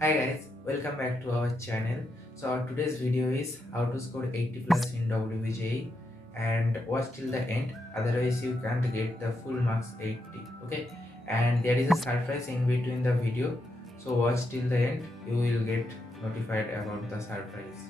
Hi guys, welcome back to our channel. So our today's video is how to score 80 plus in WBJEE and watch till the end. Otherwise you can't get the full marks 80 okay? And there is a surprise in between the video. So watch till the end you will get notified about the surprise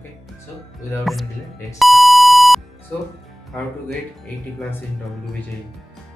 okay? So without any delay let's start. So how to get 80 plus in WBJEE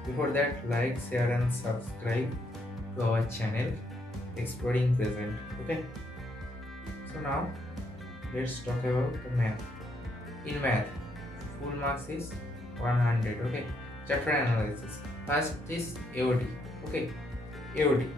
before that like share and subscribe to our channel exploring present okay? So now let's talk about the math. In math full marks is 100 okay? Chapter analysis. First is AOD okay? AOD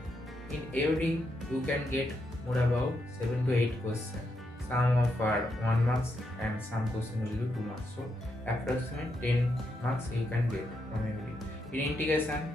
in AOD you can get more about 7 to 8 questions some of are 1 marks and some question will be 2 marks. So approximate 10 marks you can get from AOD in integration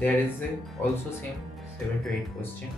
there is also same 7 to 8 question.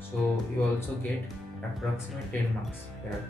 So you also get approximate 10 marks here.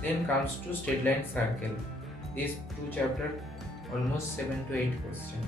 Then comes to straight line circle. These two chapter almost 7 to 8 question.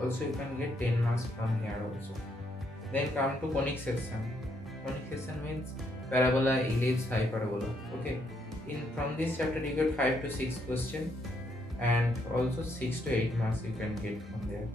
Also you can get 10 marks from here also. Then come to conic section. Conic section means parabola ellipse hyperbola. Okay. In from this chapter you get 5 to 6 question and also 6 to 8 marks you can get from there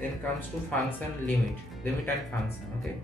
then comes to function limit limit and function okay?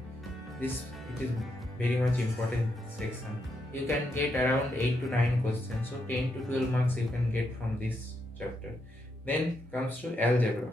This it is very much important section. You can get around 8 to 9 questions so 10 to 12 marks you can get from this chapter. Then comes to algebra.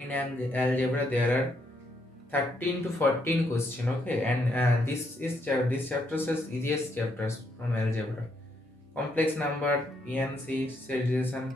In algebra there are 13 to 14 question okay? And uh, this is this chapter is easiest chapters from algebra. Complex number pnc segregation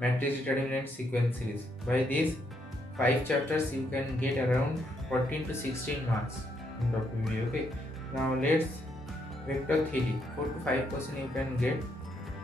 matrix determinant sequence series. By this 5 chapters you can get around 14 to 16 marks in WB okay? Now let's vector theory. 4 to 5 percent you can get.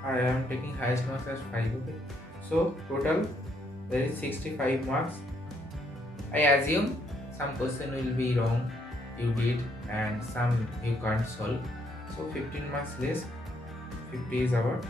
I am taking highest marks as 5 okay? So total there is 65 marks. I assume some question will be wrong you did and some you can't solve. So 15 marks less. 50 is our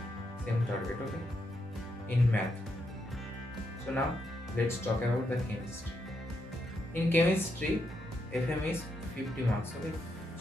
same target okay? In math. So now let's talk about the chemistry. In chemistry fm is 50 marks okay?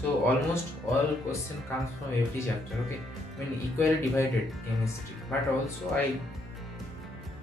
So almost all question comes from every chapter okay? I mean equally divided chemistry. But also I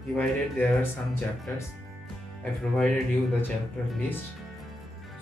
divided there are some chapters. I provided you the chapter list.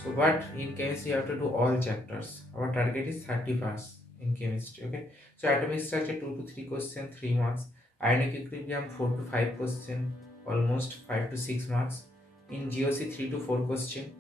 So but in chemistry you have to do all chapters. Our target is 30 pass in chemistry okay? So atomic structure 2 to 3 question 3 marks. Ionic equilibrium 4 to 5 question almost 5 to 6 marks in GOC 3 to 4 question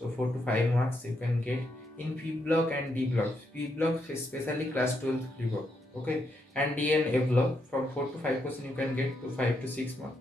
so 4 to 5 marks you can get in P block and D block. P block especially class 12 D block. Okay, and D and F block from 4 to 5 question you can get to 5 to 6 marks.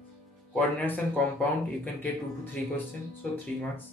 Coordination compound you can get 2 to 3 questions, so 3 marks.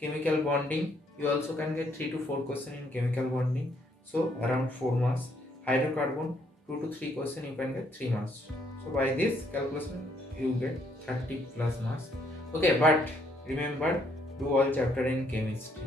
Chemical bonding you also can get 3 to 4 question in chemical bonding, so around 4 marks. Hydrocarbon 2 to 3 question you can get 3 marks. So by this calculation you get 30 plus marks. Okay, but remember do all chapter in chemistry.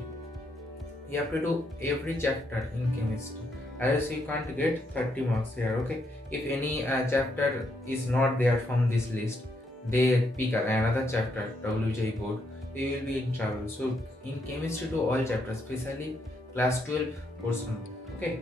You have to do every chapter in chemistry. Else you can't get 30 marks here okay? If any uh, chapter is not there from this list they pick another chapter WJ board they will be in trouble. So in chemistry do all chapters especially class 12 portion okay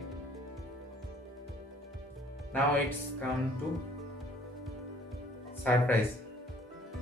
now it's come to surprise.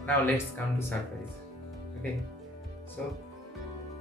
Now let's come to surprise. Okay. So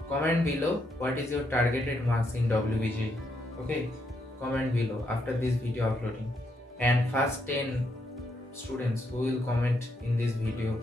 comment below what is your targeted marks in WBJ okay. Comment below after this video uploading. And first 10 students who will comment in this video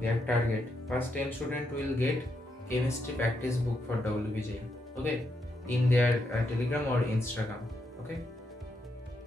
their target. First 10 student will get chemistry practice book for WBJ okay. In their uh, telegram or instagram. Okay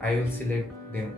i will select them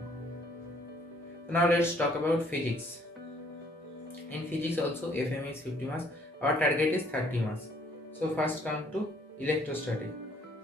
now let's talk about physics in physics also fm is 50 marks our target is 30 marks so first come to electrostatic.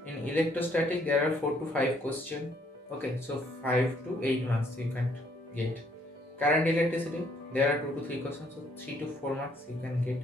In electrostatic there are 4 to 5 question. Okay, so 5 to 8 marks you can get. Current electricity there are 2 to 3 questions, so 3 to 4 marks you can get.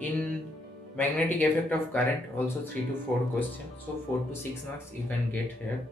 In magnetic effect of current also 3 to 4 questions, so 4 to 6 marks you can get here.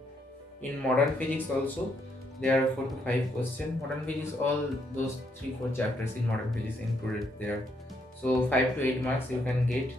In modern physics also there are 4 to 5 questions. Modern physics all those 3 4 chapters in modern physics included there. So 5 to 8 marks you can get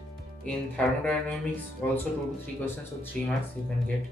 in thermodynamics also 2 to 3 questions so 3 marks you can get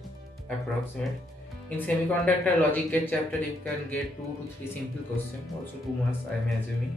approximate in semiconductor logic gate chapter you can get 2 to 3 simple questions also 2 marks i am assuming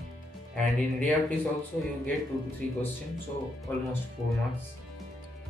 and in reactors also you get 2 to 3 questions so almost 4 marks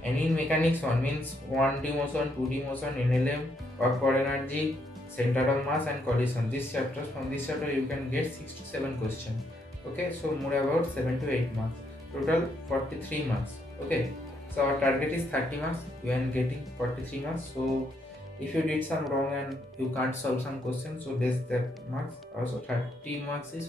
and in mechanics 1 means 1d motion 2d motion nlm work for energy center of mass and collision. This chapter from this chapter you can get 6 to 7 questions okay so more about 7 to 8 marks. Total 43 marks. Okay so our target is 30 marks. You are getting 43 marks. So if you did some wrong and you can't solve some questions so there's that marks. Also 30 marks is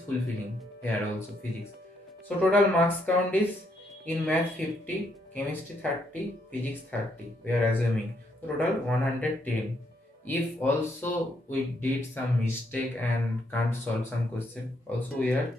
fulfilling here also physics. So total marks count is in math 50 chemistry 30 physics 30 we are assuming. Total 110 if also we did some mistake and can't solve some question also we are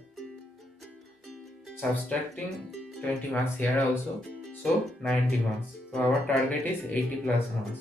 subtracting 20 marks here also. So 90 marks. So our target is 80 plus marks.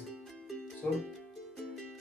So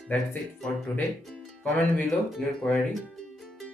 that's it for today. Comment below your query.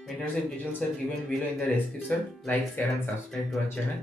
Mentorship details are given below in the description. Like share and subscribe to our channel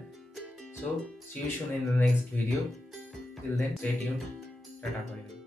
so see you soon in the next video. Till then stay tuned. Tata bye